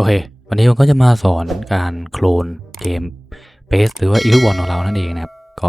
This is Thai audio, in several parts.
โอเค วันนี้ผมก็จะมาสอนการโคลนเกมเ s สหรือว่าอีลูบอลของเรานั่นเองนะครับ ก็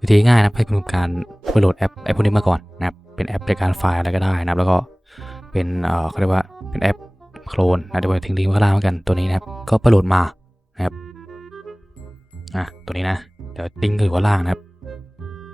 วิธีง่ายนะครับให้คุณทำการไปโหลดแอปแอปพวกนี้มาก่อนนะครับ เป็นแอปในการไฟล์อะไรก็ได้นะครับ แล้วก็เป็นเอ่อเขาเรียกว่าเป็นแอปโคลนนะเดี๋ยวผมทิ้งลิงก์ไว้ข้างล่างเหมือนกันตัวนี้นะครับ ก็ไปโหลดมานะครับอะตัวนี้นะเดี๋ยวลิงก์อยู่ข้างล่างนะครับ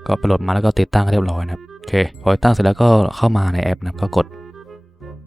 ก็ไปโหลดมาแล้วก็ติดตั้งให้เรียบร้อยนะครับโอเคพอติดตั้งเสร็จแล้วก็เข้ามาในแอปนะครับก็กด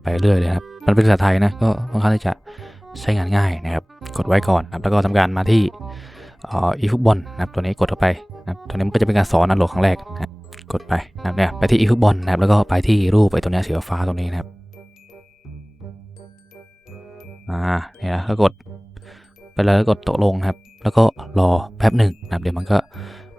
ไปเรื่อยเลยครับ มันเป็นภาษาไทยนะก็ค่อนข้างที่จะ ใช้งานง่ายนะครับ กดไว้ก่อนนะครับแล้วก็ทำการมาที่อีฟุตบอลนะครับตัวนี้กดเข้าไปนะครับตัวนี้มันก็จะเป็นการสอนอันโหลดครั้งแรกนะครับกดไปนะครับเนี่ยไปที่อีฟุตบอลนะครับแล้วก็ไปที่รูปไอ้ตัวนี้สีฟ้าตรงนี้นะครับอ่าเนี่ยนะแล้วกดไปเลยแล้วกดตกลงครับ แล้วก็รอแป๊บหนึ่งนะครับเดี๋ยวมันก็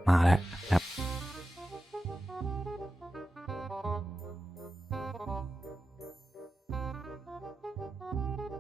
มาแล้วนะครับ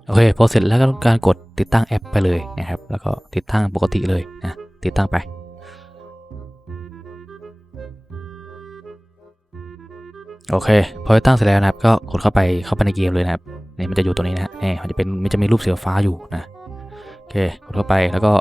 โอเคพอเสร็จแล้วก็การกดติดตั้งแอปไปเลยนะครับ แล้วก็ติดตั้งปกติเลยนะติดตั้งไปโอเค พอติดตั้งเสร็จแล้วนะครับ ก็กดเข้าไปเข้าไปในเกมเลยนะครับนี่มันจะอยู่ตรงนี้นะนี่มันจะเป็นมันจะมีรูปสีฟ้าอยู่นะโอเคกดเข้าไปแล้วก็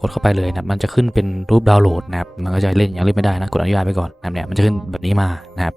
กดเข้าไปเลยนะมันจะขึ้นเป็นรูปดาวน์โหลดนะครับมันก็จะเล่นยังเล่นไม่ได้นะกดอนุญาตไปก่อนนะเนี่ยมันจะขึ้นแบบนี้มานะครับ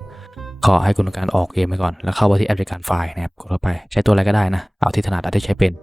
ขอให้คุณทำการออกเกมไปก่อน แล้วเข้าไปที่แอปพลิเคชันไฟล์นะครับกดเข้าไปใช้ตัวอะไรก็ได้นะ เอาที่ถนัดเอาที่ใช้เป็น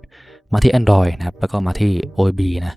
มาที่ Android นะครับ แล้วก็มาที่ OB นะ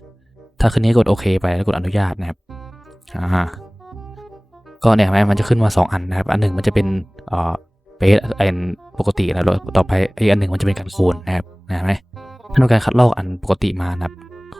ถ้าขึ้นนี้กดโอเคไปแล้วกดอนุญาตนะครับ อ่า ก็เนี่ยมันจะขึ้นมา 2 อันนะครับ อันหนึ่งมันจะเป็นเอ่อเบสอันปกตินะแล้วต่อไปอีกอันหนึ่งมันจะเป็นการโคนนะครับนะไหมถ้าต้องการคัดลอกอันปกติมานะครับ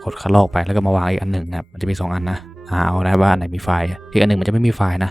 กดคัดลอกไปแล้วก็มาวางอีกอันหนึ่งนะครับ มันจะมี 2 อันนะเอานะครับว่าอันไหนมีไฟล์ อีกอันหนึ่งมันจะไม่มีไฟล์นะ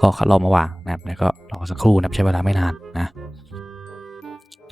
ก็คัดลอกมาวางนะครับแล้วก็รอสักครู่นะครับใช้เวลาไม่นานนะ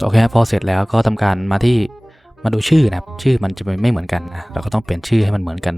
โอเคพอเสร็จแล้วก็ทำการมาที่มาดูชื่อนะครับชื่อมันจะไม่เหมือนกันนะเราก็ต้องเปลี่ยนชื่อให้มันเหมือนกัน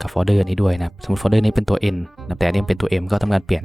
กับโฟลเดอร์นี้ด้วยนะครับสมมติโฟลเดอร์นี้เป็นตัว N นะแต่อันนี้เป็นตัว M ก็ทำการเปลี่ยน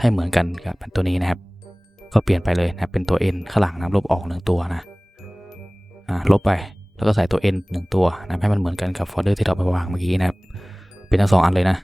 ให้เหมือนกันกับตัวนี้นะครับ ก็เปลี่ยนไปเลยนะเป็นตัว N ข้างหลังนะลบออกหนึ่งตัวนะอ่าลบไปแล้วก็ใส่ตัว N หนึ่งตัวนะให้มันเหมือนกันกับโฟลเดอร์ที่เราไปวางเมื่อกี้นะครับเป็นทั้งสองอันเลยนะ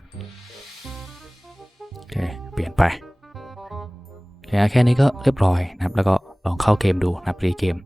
เปลี่ยนไปแค่นี้ก็เรียบร้อยนะครับ แล้วก็ลองเข้าเกมดูนะครับรีเกม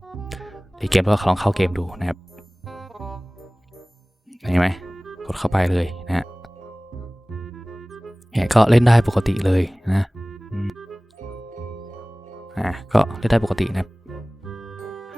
รีเกมแล้วก็ลองเข้าเกมดูนะครับเห็นไหมกดเข้าไปเลยนะฮะเนี่ยก็เล่นได้ปกติเลยนะอ่าก็เล่นได้ปกตินะครับ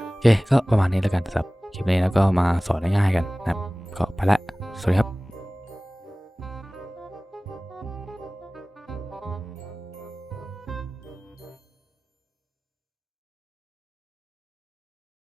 โอเคก็ประมาณนี้แล้วกันสำหรับคลิปนี้แล้วก็มาสอนง่ายๆกันนะครับ ก็ไปละสวัสดีครับ